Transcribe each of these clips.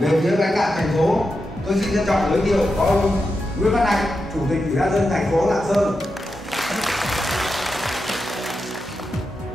về phía lãnh đạo thành phố tôi xin trân trọng giới thiệu có ông Nguyễn Văn Hạnh chủ tịch ủy ban dân thành phố Lạng Sơn.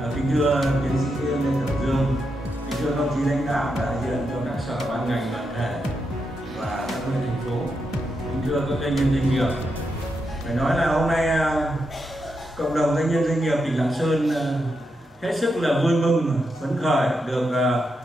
À, kính thưa tiến sĩ Lê Thẩm Dương kính thưa đồng chí lãnh đạo đại diện cho các sở ban ngành đoàn thể và các huyện thành phố. Kính thưa các doanh nhân doanh nghiệp phải nói là hôm nay à, cộng đồng doanh nhân doanh nghiệp tỉnh Lạng Sơn à, hết sức là vui mừng phấn khởi được à,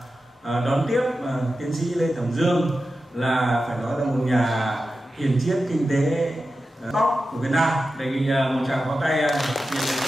à, đón tiếp ờ, tiến sĩ Lê Thẩm Dương là phải nói là một nhà hiền triết kinh tế ờ, top của Việt Nam. Đề nghị một tràng pháo tay nhiệt liệt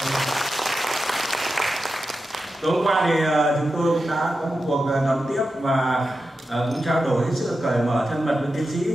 tối hôm qua thì chúng tôi cũng đã có một cuộc đón tiếp và cũng trao đổi hết sức cởi mở thân mật với tiến sĩ.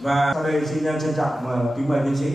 Và sau đây xin trân trọng kính mời tiến sĩ.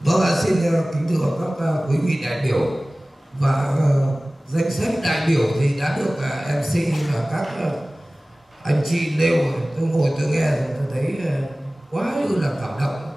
Vâng, xin kính thưa các quý vị đại biểu và danh sách đại biểu thì đã được à, MC và các ờ, anh chị nêu tôi ngồi tôi nghe rồi tôi thấy ờ, quá là cảm động.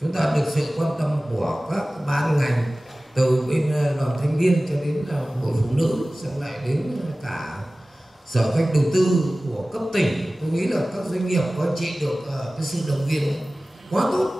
Chúng ta được sự quan tâm của các ban ngành, từ bên ờ, đoàn thanh niên cho đến hội phụ nữ xong lại đến cả sở cách đầu tư của cấp tỉnh. Tôi nghĩ là các doanh nghiệp có chị được cái sự động viên quá tốt,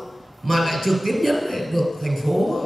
mà lại trực tiếp nhất lại được thành phố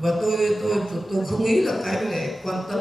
và tôi tôi tôi, tôi không nghĩ là cái này quan tâm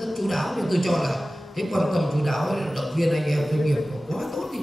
rất chú đáo nhưng tôi cho là cái quan tâm chú đáo là động viên anh em doanh nghiệp quá tốt đi.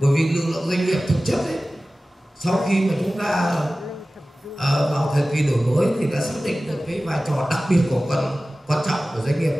Bởi vì lực lượng doanh nghiệp thực chất ấy sau khi mà chúng ta à, vào thời kỳ đổi mới thì đã xác định được cái vai trò đặc biệt của quan quan trọng của doanh nghiệp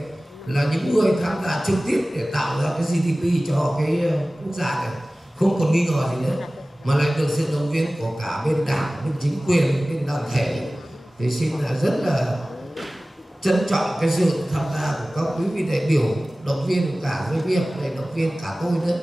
là những người tham gia trực tiếp để tạo ra cái GDP cho cái à, quốc gia này. Không còn nghi ngờ gì nữa mà lại được sự động viên của cả bên đảng bên chính quyền bên đoàn thể thì xin là rất là trân trọng cái sự tham gia của các quý vị đại biểu động viên cả doanh nghiệp này động viên cả tôi nữa.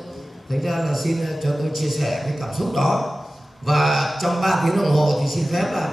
Thành ra là xin ờ, cho tôi chia sẻ cái cảm xúc đó. Và trong 3 tiếng đồng hồ thì xin phép là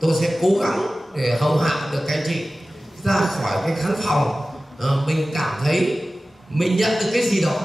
tôi sẽ cố gắng để hầu hạ được các anh chị ra khỏi cái khán phòng. À, mình cảm thấy mình nhận được cái gì đó.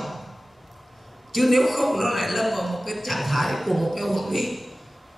Chứ nếu không nó lại lâm vào một cái trạng thái của một cái hội nghị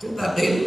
chúng ta đến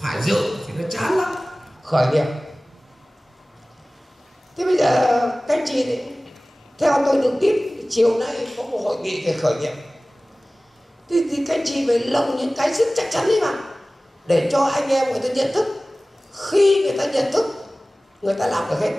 phải dự thì nó chán lắm khởi nghiệp. Thế bây giờ các chị thì theo tôi được biết chiều nay có một hội nghị về khởi nghiệp. Thì, thì các chị phải lồng những cái rất chắc chắn đấy mà để cho anh em người ta nhận thức. Khi người ta nhận thức người ta làm được hết.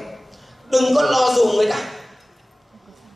Đừng có lo dùng người ta.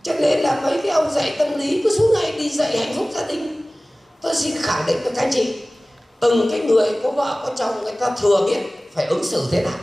Cho nên là mấy cái ông dạy tâm lý cứ suốt ngày đi dạy hạnh phúc gia đình. Tôi xin khẳng định với các chị từng cái người có vợ có chồng người ta thừa biết phải ứng xử thế nào.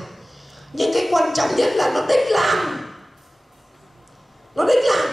Nhưng cái quan trọng nhất là nó đích làm. Nó đích làm,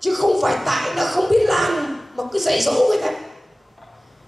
chứ không phải tại nó không biết làm mà cứ dạy dỗ người ta.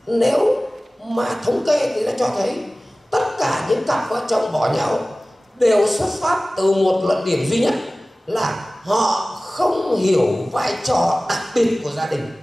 Nếu mà thống kê thì nó cho thấy tất cả những cặp vợ chồng bỏ nhau đều xuất phát từ một luận điểm duy nhất là họ không hiểu vai trò đặc biệt của gia đình.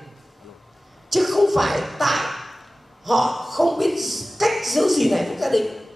Chứ không phải tại họ không biết cách giữ gìn hạnh phúc gia đình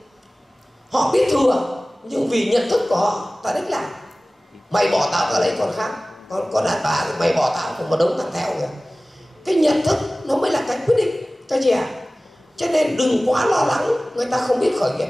họ biết thừa, nhưng vì nhận thức của họ, ta đích làm. Mày bỏ tao ta lấy con khác. Con con đàn bà thì mày bỏ tao còn một đống thằng theo kìa. Cái nhận thức nó mới là cái quyết định, cái chị à? Cho nên đừng quá lo lắng, người ta không biết khởi nghiệp.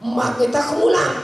Mà người ta không muốn làm,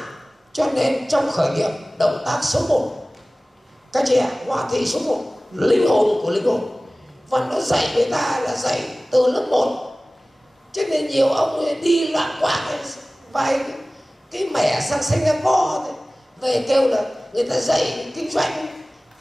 cho nên trong khởi nghiệp, động tác số 1 các chị ạ hòa thị số 1 linh hồn của linh hồn. Và nó dạy người ta là dạy từ lớp 1 cho nên nhiều ông đi loạn quạng vài cái mẻ sang Singapore về kêu là người ta dạy kinh doanh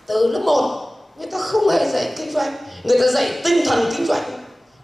từ lớp 1 người ta không hề dạy kinh doanh. Người ta dạy tinh thần kinh doanh,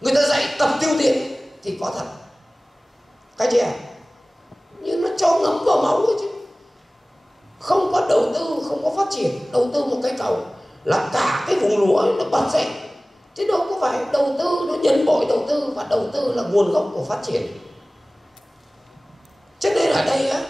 người ta dạy tập tiêu tiền thì có thật. Cái gì à nhưng nó cho ngấm vào máu thôi chứ. Không có đầu tư, không có phát triển, đầu tư một cái cầu là cả cái vùng lúa nó bật dậy. Chứ đâu có phải đầu tư, nó nhân bội đầu tư, và đầu tư là nguồn gốc của phát triển ở đây á,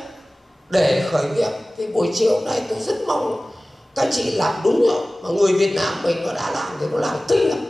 để khởi nghiệp. Thì buổi chiều nay tôi rất mong các chị làm đúng rồi mà người Việt Nam mình nó đã làm thì nó làm tinh lắm.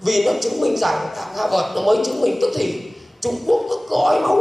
Vì nó chứng minh rằng thằng Harvard nó mới chứng minh tức thì Trung Quốc cứ gói máu.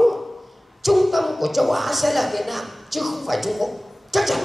Trung tâm của châu Á sẽ là Việt Nam, chứ không phải Trung Quốc. Chắc chắn.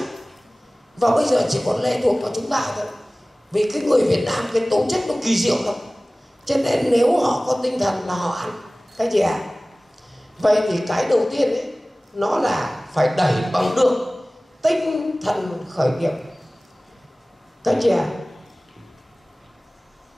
Và bây giờ chỉ còn lệ thuộc vào chúng ta thôi. Vì cái người Việt Nam, cái tố chất nó kỳ diệu lắm. Cho nên nếu họ có tinh thần là họ ăn cái gì à vậy thì cái đầu tiên ấy nó là phải đẩy bằng được tinh thần khởi nghiệp. Các chị ạ?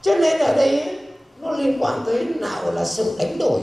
cho nên ở đây nó liên quan tới nào là sự đánh đổi.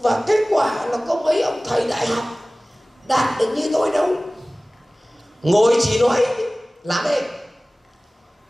Và kết quả là có mấy ông thầy đại học đạt được như tôi đâu. Ngồi chỉ nói là đây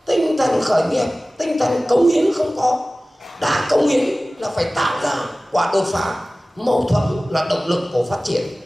tinh thần khởi nghiệp, tinh thần cống hiến không có. Đã cống hiến là phải tạo ra quả đột phá, mâu thuẫn là động lực của phát triển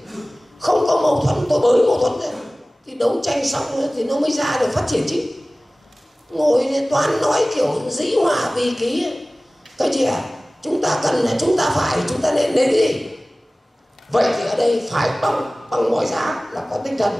không có mâu thuẫn tôi bới mâu thuẫn ra thì đấu tranh xong thì nó mới ra được phát triển chứ. Ngồi toán nói kiểu dĩ hòa vì ký cái gì à chúng ta cần là chúng ta phải, chúng ta nên nên gì vậy thì ở đây phải bằng bằng mọi giá là có tinh thần.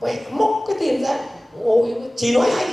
Vậy móc cái tiền ra, ngồi chỉ nói hay.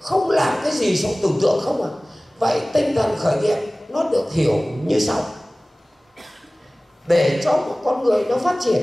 Không làm cái gì xong tưởng tượng không à. Vậy tinh thần khởi nghiệp nó được hiểu như sau. Để cho một con người nó phát triển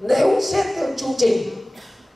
nếu xét theo chu trình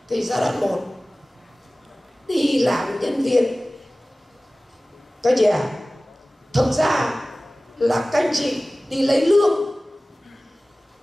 thì giai đoạn một, đi làm nhân viên. Các chị à thực ra là các anh chị đi lấy lương.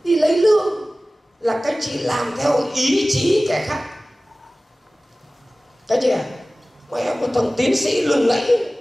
Đi lấy lương là các anh chị làm theo ý chí kẻ khác. Các chị à mẹ một thằng tiến sĩ lừng lẫy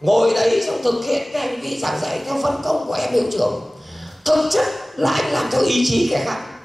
ngồi đấy xong thực hiện cái hành vi giảng dạy theo phân công của em hiệu trưởng. Thực chất là anh làm theo ý chí kẻ khác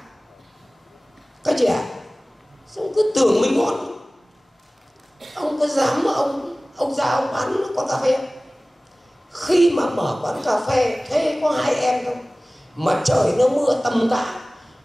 các chị à xong cứ tưởng mình ngon. Ông có dám mà ông ông ra ông bán quán cà phê khi mà mở quán cà phê thuê có hai em thôi. Mà trời nó mưa tầm tã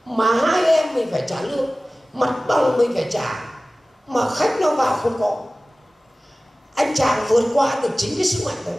mà hai em mình phải trả lương, mặt bằng mình phải trả, mà khách nó vào không có. Anh chàng vượt qua được chính cái sức mạnh đấy.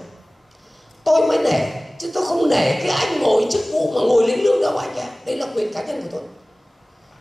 Tôi mới nể, chứ tôi không nể cái anh ngồi chức vụ mà ngồi lĩnh lương đâu anh ạ. Đấy là quyền cá nhân của tôi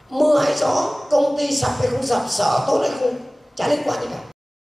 mưa hay gió công ty sập hay không sập, sở tôi hay không trả liên quan gì cả.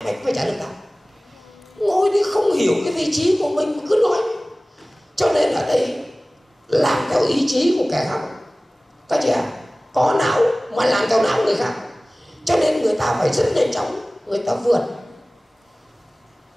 Mày phải trả lương tao. Ngồi đi, không hiểu cái vị trí của mình mà cứ nói. Cho nên ở đây, làm theo ý chí của kẻ khác. Các chị ạ, có não mà làm theo não người khác. Cho nên người ta phải rất nhanh chóng, người ta vượt.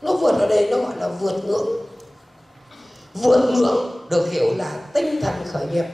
Nó vượt ở đây, nó gọi là vượt ngưỡng. Vượt ngưỡng được hiểu là tinh thần khởi nghiệp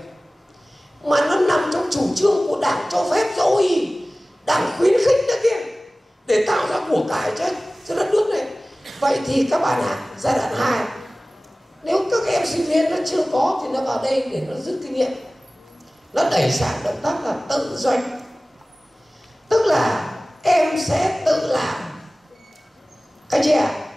mà nó nằm trong chủ trương của đảng cho phép rồi đảng khuyến khích đó kia để tạo ra của cải cho, cho đất nước này. Vậy thì các bạn ạ à, giai đoạn 2 nếu các em sinh viên nó chưa có thì nó vào đây để nó rút kinh nghiệm. Nó đẩy sang động tác là tự doanh. Tức là em sẽ tự làm. Các chị ạ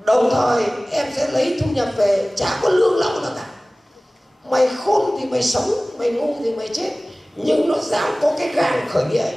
đồng thời em sẽ lấy thu nhập về chả có lương lậu nào cả mày khôn thì mày sống, mày ngu thì mày chết, nhưng nó dám có cái gan khởi nghĩa. Ấy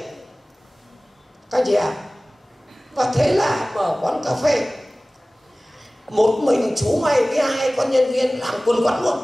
các chị ạ. Và thế là mở quán cà phê. Một mình chú mày với hai con nhân viên làm quần quật luôn.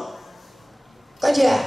Các chị ạ.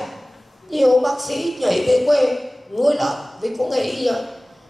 Nhiều bác sĩ nhảy về quê, nuôi lợn, vì có nghề y rồi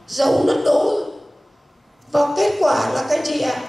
giàu nứt đố và kết quả là các chị ạ,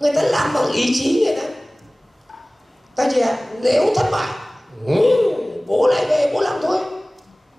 người ta làm bằng ý chí người ta. Các chị ạ, nếu thất bại Ừ, bố lại về, bố làm thôi.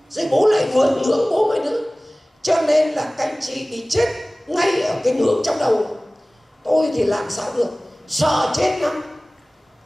Rồi bố lại vượt ngưỡng bố mới nữa cho nên là các chị bị chết ngay ở cái ngưỡng trong đầu. Tôi thì làm sao được? Sợ chết lắm.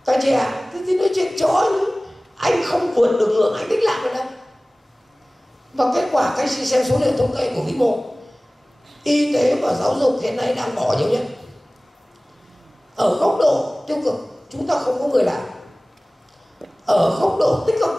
Các chị ạ thế thì nói chuyện chó nữa anh không vượt được ngưỡng anh thích làm ở đâu. Và kết quả các chị xem số liệu thống kê của vĩ mô. Y tế và giáo dục hiện nay đang bỏ nhiều nhất. Ở góc độ tiêu cực, chúng ta không có người làm ở góc độ tích cực,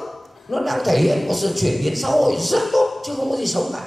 nó đang thể hiện một sự chuyển biến xã hội rất tốt, chứ không có gì xấu cả.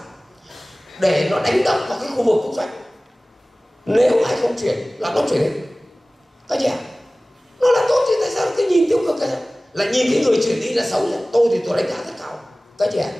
Để nó đánh động vào cái khu vực kinh doanh nếu ai không chuyển là nó chuyển hết. Các chị ạ, nó là tốt chứ tại sao cái nhìn tiêu cực cái là nhìn cái người chuyển đi là xấu rồi tôi thì tôi đánh giá rất cao. Các chị ạ,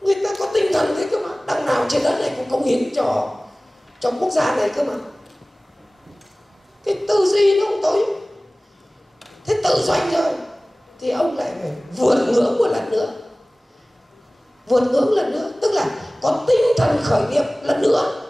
người ta có tinh thần thế cơ mà. Đằng nào trên đất này cũng cống hiến cho cho quốc gia này cơ mà. Cái tư duy nó không tối thế tự doanh thôi. Thì ông lại phải vượt ngưỡng một lần nữa. Vượt ngưỡng lần nữa, tức là có tinh thần khởi nghiệp lần nữa.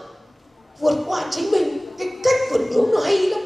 Vượt qua chính mình, cái cách vượt ngưỡng nó hay lắm.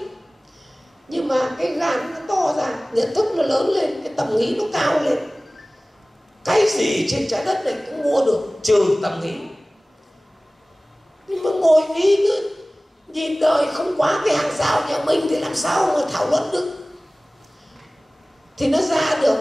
Nhưng mà cái gan nó to ra, nhận thức nó lớn lên, cái tầm nghĩ nó cao lên. Cái gì trên trái đất này cũng mua được, trừ tầm nghĩ. Nhưng mà ngồi nghĩ cứ, nhìn đời không quá cái hàng rào nhà mình thì làm sao mà thảo luận được? Thì nó ra được.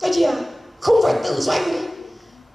Cái gì à không phải tự doanh nữa.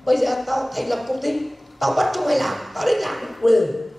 Bây giờ tao thành lập công ty, tao bắt chúng mày làm, tao đến làm quyền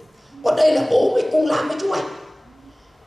còn đây là bố mày cùng làm với chúng mày.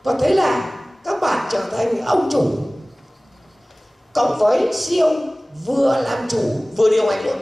Và thế là các bạn trở thành ông chủ. Cộng với siêu vừa làm chủ, vừa điều hành luôn.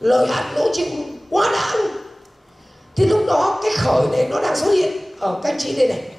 Lời ăn lỗ chịu quá đã. Luôn thì lúc đó cái khởi này nó đang xuất hiện. Ở các chị đây này.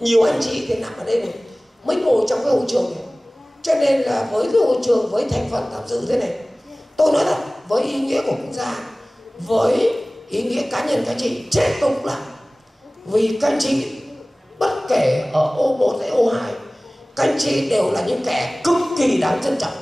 Nhiều anh chị thì nằm ở đây này mới ngồi trong cái hội trường này. Cho nên là với cái hội trường, với thành phần tham dự thế này, tôi nói thật, với ý nghĩa của quốc gia, với ý nghĩa cá nhân các chị chết tôi cũng làm. Vì các chị, bất kể ở ô 1 hay ô 2 các anh chị đều là những kẻ cực kỳ đáng trân trọng.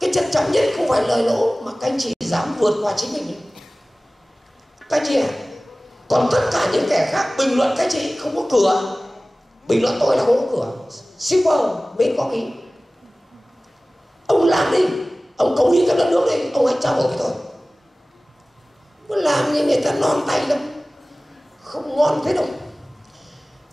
Cái trân trọng nhất không phải lời lỗ mà các anh chị dám vượt qua chính mình. Các anh chị à còn tất cả những kẻ khác, bình luận các chị không có cửa. Bình luận tôi là không có cửa shipper mới có ý. Ông làm đi, ông cống hiến cho đất nước đi, ông hãy trao đổi với tôi. Muốn làm như người ta non tay lắm, không ngon thế đâu.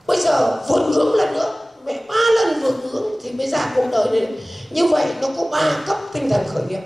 Bây giờ vượt ngưỡng lần nữa, mẹ ba lần vượt ngưỡng thì mới ra cuộc đời này. Như vậy nó có ba cấp tinh thần khởi nghiệp.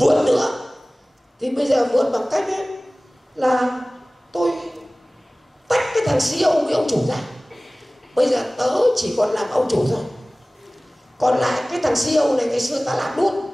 Vượt nữa thì bây giờ vượt bằng cách ấy là tôi tách cái thằng CEO với ông chủ ra bây giờ tớ chỉ còn làm ông chủ thôi. Còn lại cái thằng CEO này ngày xưa ta làm luôn.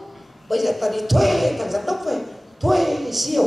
Bây giờ ta đi thuê thằng giám đốc về, thuê CEO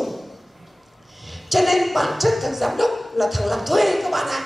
cho nên bản chất thằng giám đốc là thằng làm thuê các bạn ạ.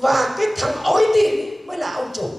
Và cái thằng ói tiền mới là ông chủ.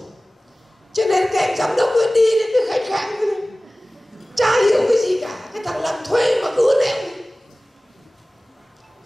Cho nên cái anh giám đốc mới đi đến cái khách hàng chả hiểu cái gì cả. Cái thằng làm thuê mà cứ ném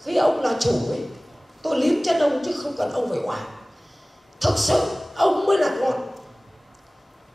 khi ông là chủ ấy, tôi liếm chân ông chứ không cần ông phải oai thực sự ông mới là ngon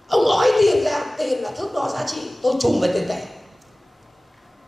ông nói tiền ra tiền là thước đo giá trị tôi trùng về tiền tệ.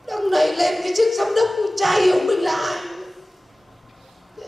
Đằng này lên cái chức giám đốc cha hiểu mình là ai.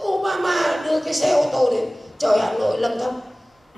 Obama đưa cái xe ô tô đến trời Hà Nội lâm thâm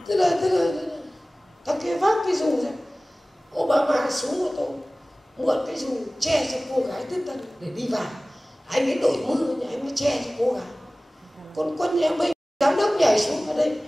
tức là, tức là, tức là thằng kia vác cái dù ra. Obama xuống ô tô mượn cái dù che cho cô gái tiếp tân để đi vào. Anh ấy đổi mưa nhà anh mới che cho cô gái. Còn quân nhà mình giám đốc nhảy xuống ở đây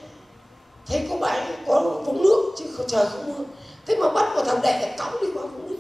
thế có bãi có vũng nước chứ không, trời không mưa. Thế mà bắt một thằng đệ cõng đi qua vũng nước.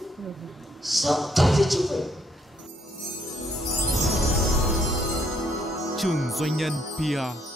Sợ thật chứ chú phải Trường Doanh nhân PR